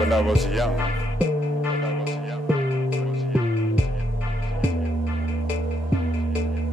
when I was young.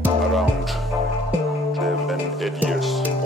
Around seven, eight years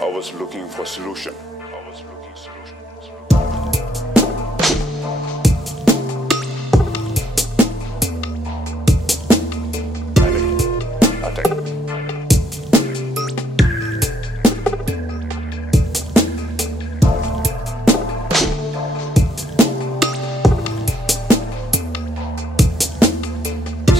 I was looking for solution.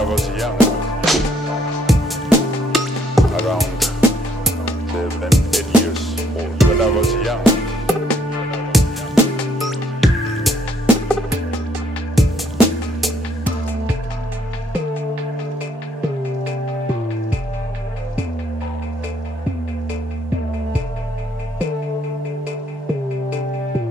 I was young, around seven, eight years old. When I was young,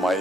my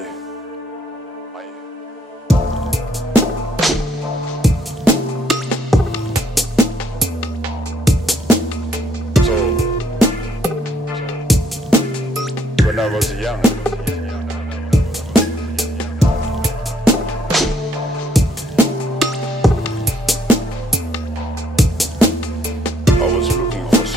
when I was young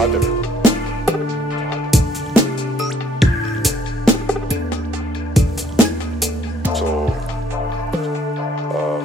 father. So um,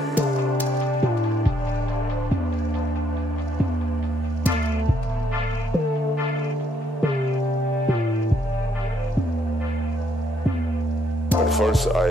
At first, I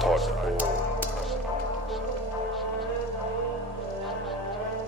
thought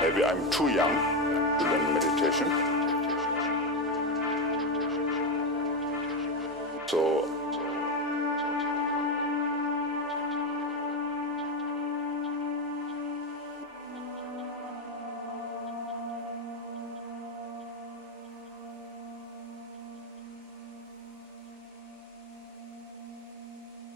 maybe I'm too young and meditation. So